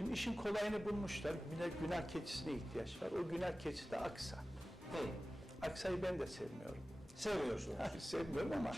işin kolayını bulmuşlar. Günah, günah keçisine ihtiyaç var. O günah keçisi de Aksa. Hı. Aksa'yı ben de sevmiyorum. Sevmiyorsunuz. sevmiyorum ama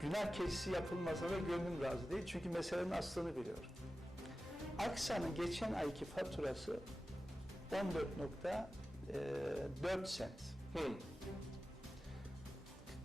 günah keçisi yapılmasa da gönlüm razı değil. Çünkü meselenin aslını biliyorum. Aksa'nın geçen ayki faturası 14.4 sent. Hı.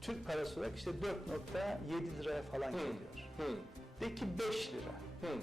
Türk parası olarak işte 4.7 liraya falan Hı. geliyor. Hı. De ki 5 lira. Hı.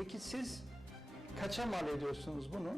Peki siz kaça mal ediyorsunuz bunu?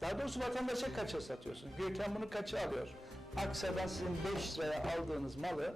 Daha doğrusu vatandaşa kaça satıyorsunuz? Gökhan bunu kaça alıyor? Aksa'dan sizin 5 liraya aldığınız malı,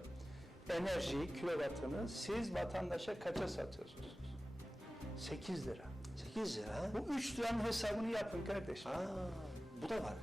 enerjiyi, kilovatını siz vatandaşa kaça satıyorsunuz? 8 lira. 8 lira. Bu 3 liranın hesabını yapın kardeşim. Aa, bu da var.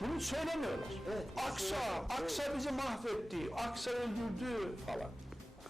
Bunu söylemiyorlar. Evet. Aksa, Aksa bizi mahvetti, Aksa öldürdü falan.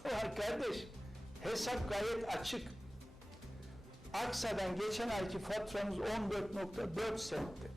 Ya kardeş, hesap gayet açık. Aksa'dan geçen ayki faturanız 14.4 sentti.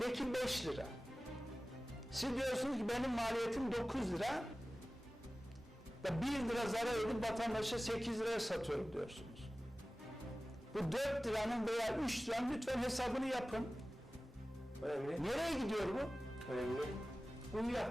De ki 5 lira. Siz diyorsunuz ki benim maliyetim 9 lira. Da 1 lira zarar edip vatandaşa 8 liraya satıyorum diyorsunuz. Bu 4 liranın veya 3 liranın lütfen hesabını yapın. Önemli. Nereye gidiyor bu? Önemli. Kuyuya.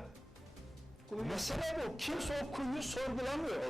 Mesele bu. Kimse o kuyuyu sorgulamıyor.